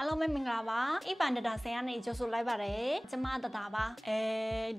အားလုံးပဲမင်္ဂလာပါအိပန်တတာဆင်ကနေကြိုဆိုလိုက်ပါတယ်ကျမတတာပါအဲ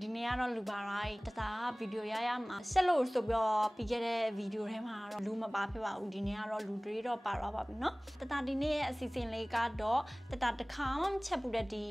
ဒီနေ့ကတော့လူပါရိုင်းတတာဗီဒီယိုရရမှာဆက်လို့ဆိုပြီးတော့ပြီးခဲ့တဲ့ဗီဒီယိုထဲမှာတော့လူမပါဖြစ်ပါဘူးဒီနေ့ကတော့လူတွေတော့ပါတော့ပါပြီเนาะတတာဒီနေ့ရဲ့အစီအစဉ်လေးကတော့တတာတစ်ခါမှမချက်ဘူးတဲ့ဒီ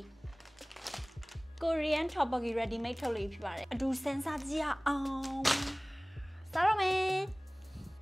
Korean tteokbokki ready made ထုတ်လေးဖြစ်ပါတယ်အတူစင်စားကြည့်ရအောင်စားရမယ်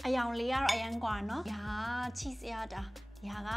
အယောင်လေးကတော့အရန်กว่าเนาะဒီဟာချီစရတာဒီဟာက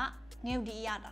ငုတ်ဒီရတာ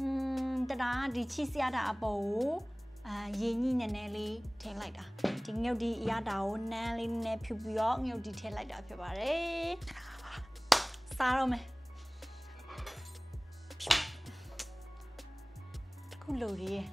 อืมတတားဒီချီစရတာအပေါ်ကိုအာရေညှိနေနေလေးထည့်လိုက်တာဒီငုတ်ဒီရတာကိုနန်းလေးနဲ့ဖြူပြီးတော့ငုတ်ဒီထည့်လိုက်တာဖြစ်ပါတယ်စားတော့မယ်ခုလိုလေးရဲ့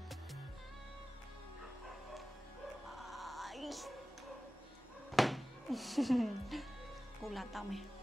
ကိုလာတောင်းမယ်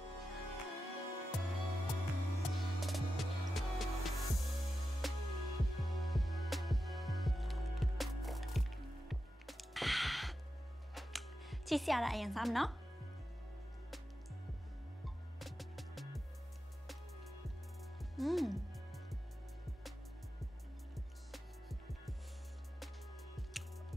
ချစ်စရာအရင်စားမနော်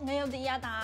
င်ငရုတ်တရတာ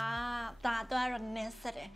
ဒါတော့ရနေဆက်တယ်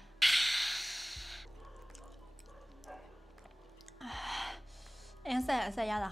အင်းဆက်အဆက်ရတာ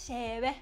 ရှယ်ပဲ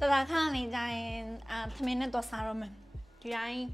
တရာခန့်လေးကြရင်အာသမင်းနဲ့တော့စားတော့မယ်ဒီတိုင်း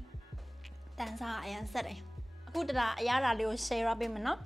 တန်းစားအရင်ဆက်တယ်အခုတရာအရသာလေးကို share ရပေးမယ်နော်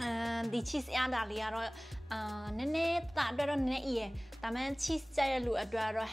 အမ်ဒီ cheese အတားလေးကတော့အာနည်းနည်းတာအတွက်တော့နည်းနည်းအီးရယ်ဒါမှမဟုတ် cheese ကြိုက်တဲ့လူအတွက်တော့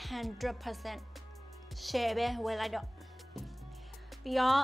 100% share ပဲဝယ်လိုက်တော့ပြီးတော့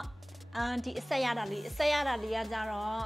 အာဒီအဆက်ရတာလေးအဆက်ရတာလေးကကြတော့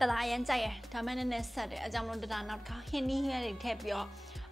တလားရမ်းကြိုက်ရယ်ဒါမှမဟုတ်နည်းနည်းဆက်တယ်အကြောင်းမလို့တလားနောက်တစ်ခါဟင်းနီးဟဲတွေထည့်ပြီးတော့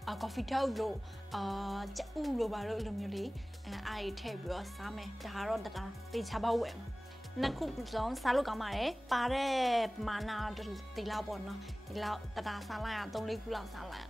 အာ coffee talk လို့အာကြက်ဥလို့ပါလို့အဲ့လိုမျိုးလေးအဲအားတွေထည့်ပြီးတော့စားမယ်ဒါကတော့တလားတေချာပေါက်ဝယ်မှာ နှစ်ခုလုံးစားလို့ကောင်းပါတယ်ပါတဲ့ပမာဏဒီလောက်ပေါ့နော်ဒီလောက်တတာစားလိုက်ရ3 4ခုလောက်စားလိုက်ရ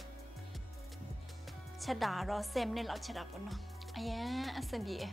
ချက်တာတော့10မိနစ်လောက်ချက်တာပေါ့နော်အရင်အဆင်ပြေတယ်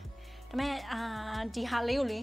ဒါပေမဲ့အာဒီဟာလေးကိုလေ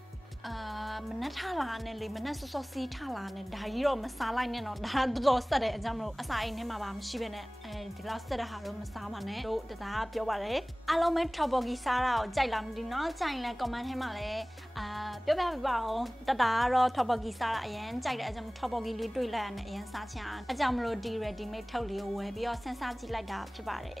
အာမနက်ထလာနဲ့လေမနက်စောစောစီးထလာနဲ့ဒါကြီးတော့မစားလိုက်နဲ့တော့ဒါတော်တော်ဆက်တယ်အကြောင်းမလို့အစာအိမ်ထဲမှာပါမရှိဘဲနဲ့အဲ ဒီလောက်ဆက်တဲ့ဟာတော့မစားပါနဲ့တို့တသားပြောပါတယ်အားလုံးပဲ Tteokbokki စားတာကိုကြိုက်လားမသိနော်ကြိုက်လဲ comment ထဲမှာလည်းအာပြောပြပြပါအောင်တသားကတော့ Tteokbokki စားတာအရင်ကြိုက်တယ်အဲကြောင့် Tteokbokki လေးတွေ့လိုက်ရတယ်အရင်စားချင်အောင်အဲကြောင့်မလို့ဒီ ready made ထုတ်လေးကိုဝယ်ပြီးတော့စဉ်းစားကြည့်လိုက်တာဖြစ်ပါတယ်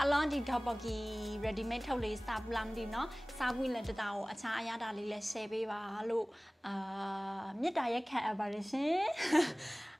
အလွန်ဒီ Tteokbokki ready made ထုတ်လေးစားပလမ်းဒီနော်စားပွင့်လက်တသားကိုအခြားအရာတာလေးလည်း share ပေးပါလို့အာမြစ်တာရက်ခံအပ်ပါတယ်ရှင်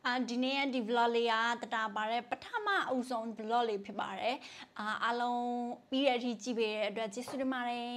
အာဒီနေ့ဒီ vlog လေးကတတာပါတဲ့ပထမအဦးဆုံး vlog လေးဖြစ်ပါတယ်အာအားလုံးပြီးတဲ့အထိကြည့်ပေးတဲ့အတွက်ကျေးဇူးတင်ပါတယ်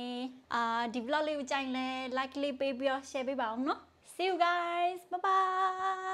အာဒီ vlog လေးကိုကြိုင်လဲ like လေးပေးပြီးတော့ share ပေးပါအောင်နော် see you guys bye bye